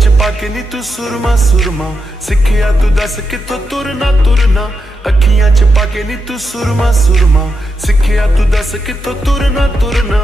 ਚ ਪਾ ਕੇ ਨੀ ਤੂੰ ਸੁਰਮਾ ਸੁਰਮਾ। ਸਿੱਖਿਆ ਤੂੰ ਦੱਸ ਕਿੱਥੋਂ ਤੁਰਨਾ ਤੁਰਨਾ। ਅੱਖੀਆਂ ਚ ਪਾ ਕੇ ਨੀ ਤੂੰ ਸੁਰਮਾ ਸੁਰਮਾ। ਸਿੱਖਿਆ ਤੂੰ ਦੱਸ ਕਿੱਥੋਂ ਤੁਰਨਾ ਤੁਰਨਾ।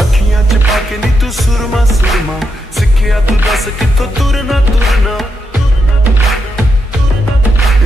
ਅੱਖੀਆਂ ਚ ਪਾ ਕੇ ਨੀ ਤੂੰ ਸੁਰਮਾ ਸੁਰਮਾ। ਸਿੱਖਿਆ ਤੂੰ ਦੱਸ ਕਿੱਥੋਂ ਤੁਰਨਾ ਤੁਰਨਾ।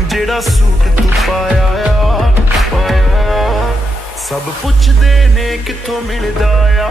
ਜਿਹੜਾ ਸੂਟ ਸਭ ਪੁੱਛਦੇ ਨੇ ਕਿੱਥੋਂ ਮਿਲਦਾ ਆ।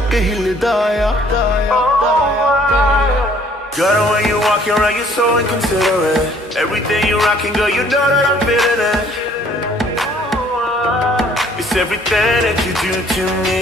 ਮੋੜ ਲੱਗ ਹਿੱਲਦਾ ਆ Girl, the way you walking around, you're so inconsiderate. Everything you rocking, girl, you know that I'm feeling it. It's everything that you do to me.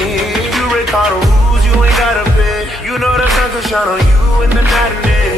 You break all the rules, you ain't gotta pay. You know the sun can shine on you in the night and day.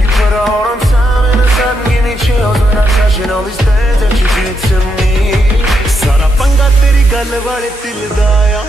You put a hold on time and it's sudden give me chills when I'm touching all these things that you do to me. ਸਾਰਾ ਪੰਗਾ ਤੇਰੀ ਗੱਲ ਵਾਲੇ ਦਿਲ ਦਾ ਆ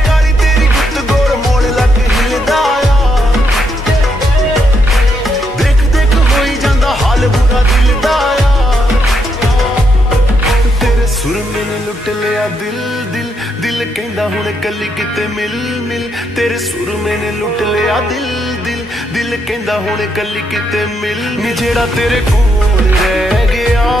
ਦਿਲ ਦਿਲ ਦਿਲ ਕਹਿੰਦਾ ਹੁਣ ਕੱਲੀ ਕਿਤੇ ਮਿਲ ਮਿਲ। ਤੇਰੇ ਸੁਰ ਮੈਨੇ ਲੁੱਟ ਲਿਆ ਦਿਲ ਦਿਲ। ਦਿਲ ਕਹਿੰਦਾ ਹੁਣ ਕੱਲੀ ਕਿਤੇ ਮਿਲ ਨੀ ਜਿਹੜਾ ਤੇਰੇ ਕੋਲ ਰਹਿ ਗਿਆ,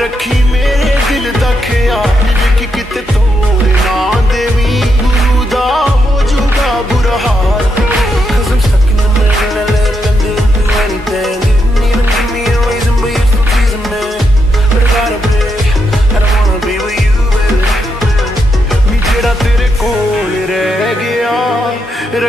ਰੱਖੀ ਮੇਰੇ ਦਿਲ ਦਾ ਖਿਆਲ। ਵੇਖੀ ਕਿਤੇ ਤੋੜ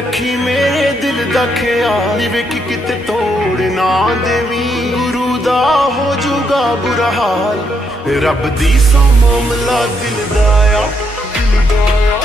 ਰੱਖੀ ਮੇਰੇ ਦਿਲ ਦਾ ਖਿਆਲ। ਨੀ ਵੇਖੀ ਕਿਤੇ ਤੋੜ ਨਾ ਦੇਵੀਂ, ਗੁਰੂ ਦਾ ਹੋ ਜੂਗਾ ਬੁਰਾ ਹਾਲ। ਰੱਬ ਦੀ ਸੌ ਮਾਮਲਾ ਦਿਲ ਦਾ ਆ, ਦਿਲ ਦਾ ਆ।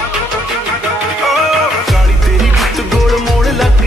ਮੋੜ ਲੱਗ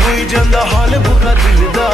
ਹੋਈ ਜਾਂਦਾ ਹਾਲ ਬੁਰਾ ਦਿਲ ਦਾ